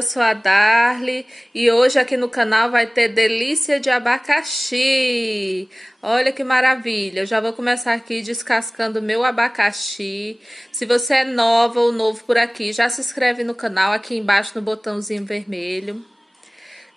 eu sou a Darly e hoje aqui no canal vai ter delícia de abacaxi. Olha que maravilha, eu já vou começar aqui descascando meu abacaxi. Se você é nova ou novo por aqui, já se inscreve no canal aqui embaixo no botãozinho vermelho.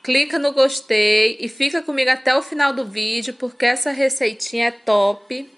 Clica no gostei e fica comigo até o final do vídeo porque essa receitinha é top.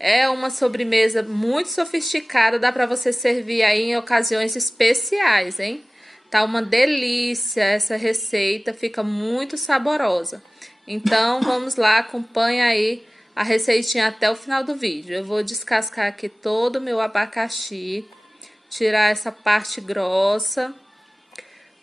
É uma sobremesa muito sofisticada, dá para você servir aí em ocasiões especiais, hein? Tá uma delícia essa receita, fica muito saborosa. Então, vamos lá, acompanha aí a receitinha até o final do vídeo. Eu vou descascar aqui todo o meu abacaxi, tirar essa parte grossa.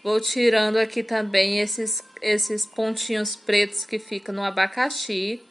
Vou tirando aqui também esses, esses pontinhos pretos que ficam no abacaxi.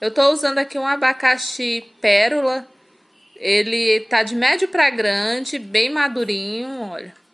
Eu tô usando aqui um abacaxi pérola. Ele tá de médio para grande, bem madurinho, olha.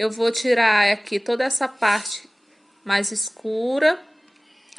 Eu vou tirar aqui toda essa parte mais escura.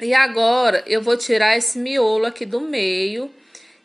E agora eu vou tirar esse miolo aqui do meio,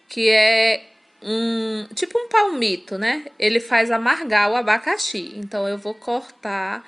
que é um tipo um palmito, né? Ele faz amargar o abacaxi. Então eu vou cortar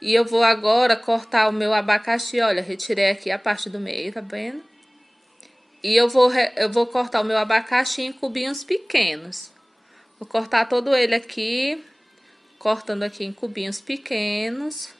e eu vou agora cortar o meu abacaxi. Olha, retirei aqui a parte do meio, tá vendo? E eu vou, eu vou cortar o meu abacaxi em cubinhos pequenos. Vou cortar todo ele aqui, cortando aqui em cubinhos pequenos.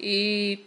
E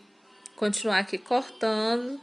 continuar aqui cortando.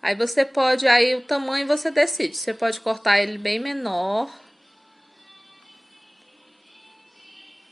Aí você pode, aí o tamanho você decide. Você pode cortar ele bem menor.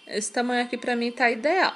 Esse tamanho aqui pra mim tá ideal.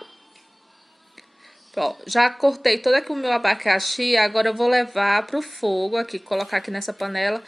Ó, já cortei todo aqui o meu abacaxi, agora eu vou levar pro fogo aqui, colocar aqui nessa panela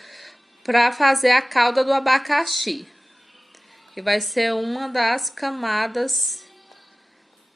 para fazer a calda do abacaxi. Que vai ser uma das camadas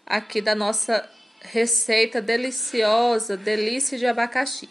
aqui da nossa receita deliciosa, delícia de abacaxi.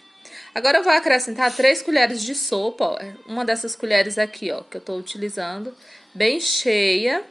Agora eu vou acrescentar três colheres de sopa, ó, uma dessas colheres aqui, ó, que eu tô utilizando, bem cheia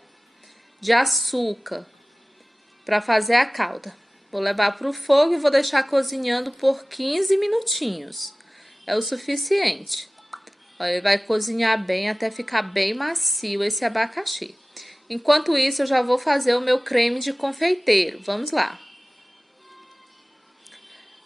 de açúcar para fazer a calda. Vou levar para o fogo e vou deixar cozinhando por 15 minutinhos. É o suficiente. Ele vai cozinhar bem até ficar bem macio esse abacaxi. Enquanto isso, eu já vou fazer o meu creme de confeiteiro. Vamos lá.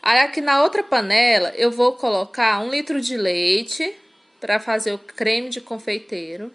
Aí, aqui na outra panela, eu vou colocar um litro de leite para fazer o creme de confeiteiro.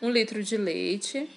Um litro de leite.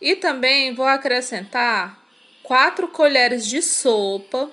E também vou acrescentar quatro colheres de sopa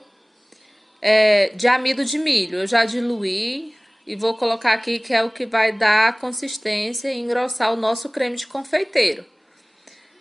é, de amido de milho. Eu já diluí e vou colocar aqui que é o que vai dar consistência e engrossar o nosso creme de confeiteiro.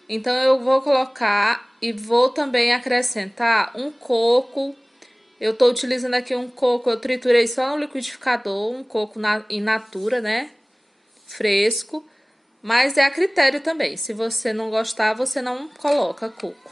Então eu vou colocar e vou também acrescentar um coco. Eu estou utilizando aqui um coco, eu triturei só no liquidificador, um coco na, in natura, né? Fresco. Mas é a critério também. Se você não gostar, você não coloca coco.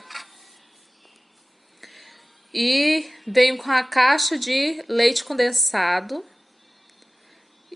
E venho com a caixa de leite condensado.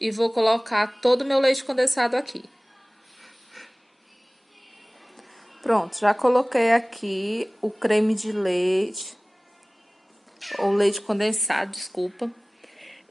E vou colocar todo o meu leite condensado aqui. Pronto, já coloquei aqui o creme de leite. Ou leite condensado, desculpa.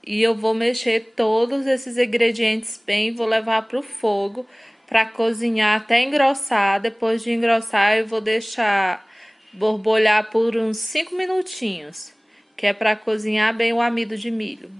E eu vou mexer todos esses ingredientes bem, vou levar para o fogo para cozinhar até engrossar. Depois de engrossar, eu vou deixar borbulhar por uns 5 minutinhos, que é para cozinhar bem o amido de milho.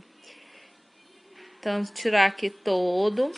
Então, tirar aqui todo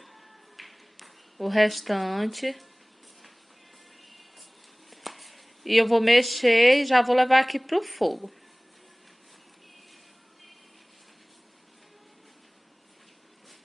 o restante. E eu vou mexer e já vou levar aqui pro fogo.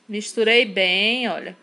Misturei bem, olha.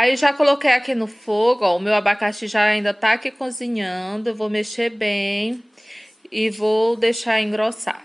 Aí já coloquei aqui no fogo, ó, o meu abacaxi já ainda tá aqui cozinhando. Eu vou mexer bem e vou deixar engrossar.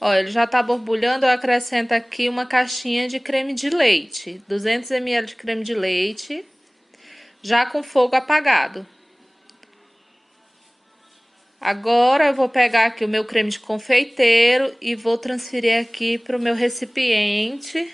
Ó, ele já tá borbulhando, eu acrescento aqui uma caixinha de creme de leite. 200 ml de creme de leite, já com fogo apagado. Agora eu vou pegar aqui o meu creme de confeiteiro e vou transferir aqui para o meu recipiente,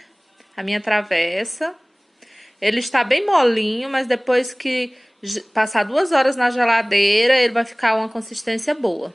a minha travessa. Ele está bem molinho, mas depois que passar duas horas na geladeira, ele vai ficar uma consistência boa.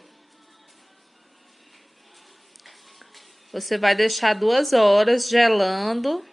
Você vai deixar duas horas gelando,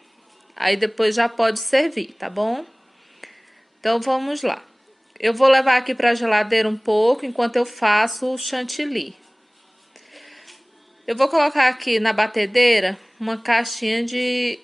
aí depois já pode servir, tá bom? Então vamos lá. Eu vou levar aqui para a geladeira um pouco enquanto eu faço o chantilly. Eu vou colocar aqui na batedeira uma caixinha de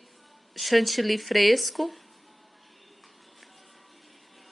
chantilly fresco.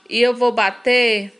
E eu vou bater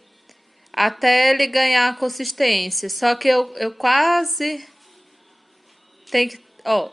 até ele ganhar consistência. Só que eu, eu quase tenho que, ó,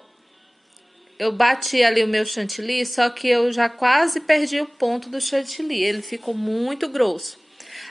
eu bati ali o meu chantilly, só que eu já quase perdi o ponto do chantilly. Ele ficou muito grosso.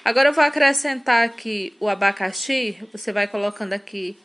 Agora eu vou acrescentar aqui o abacaxi. Você vai colocando aqui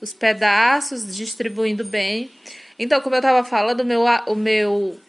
os pedaços, distribuindo bem. Então, como eu estava falando, o meu, o meu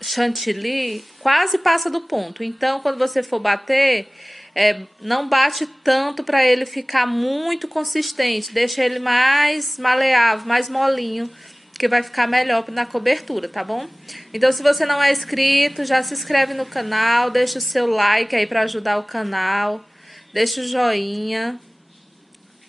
chantilly quase passa do ponto. Então, quando você for bater, é, não bate tanto para ele ficar muito consistente. Deixa ele mais maleável, mais molinho, que vai ficar melhor na cobertura, tá bom? Então, se você não é inscrito, já se inscreve no canal, deixa o seu like aí para ajudar o canal, deixa o joinha,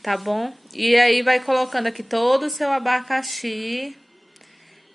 tá bom? E aí vai colocando aqui todo o seu abacaxi,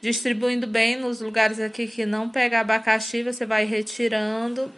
distribuindo bem nos lugares aqui que não pega abacaxi, você vai retirando.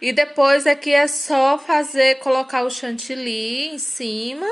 E depois aqui é só fazer, colocar o chantilly em cima.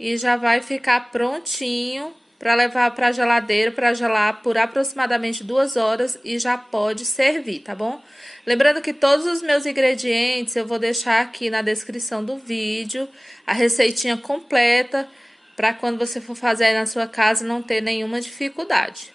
E já vai ficar prontinho para levar para a geladeira para gelar por aproximadamente duas horas e já pode servir, tá bom? Lembrando que todos os meus ingredientes eu vou deixar aqui na descrição do vídeo, a receitinha completa, para quando você for fazer aí na sua casa não ter nenhuma dificuldade.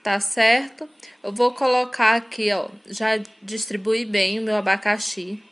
Tá certo? Eu vou colocar aqui, ó, já distribuí bem o meu abacaxi.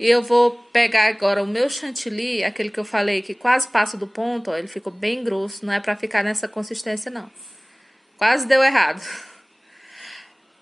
E eu vou pegar agora o meu chantilly, aquele que eu falei que quase passa do ponto, ó, ele ficou bem grosso, não é para ficar nessa consistência não. Quase deu errado.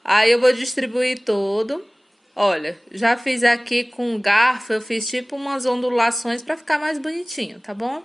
Aí eu vou distribuir todo. Olha, já fiz aqui com garfo, eu fiz tipo umas ondulações para ficar mais bonitinho, tá bom?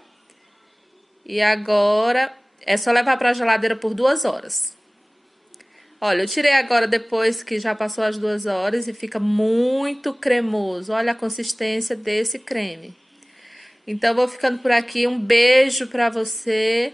E agora é só levar para a geladeira por duas horas. Olha, eu tirei agora depois que já passou as duas horas e fica muito cremoso. Olha a consistência desse creme. Então, vou ficando por aqui. Um beijo para você.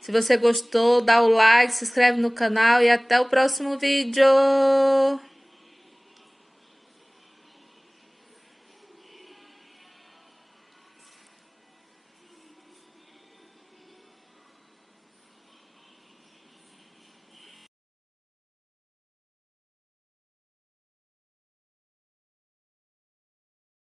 Se você gostou, dá o like, se inscreve no canal e até o próximo vídeo.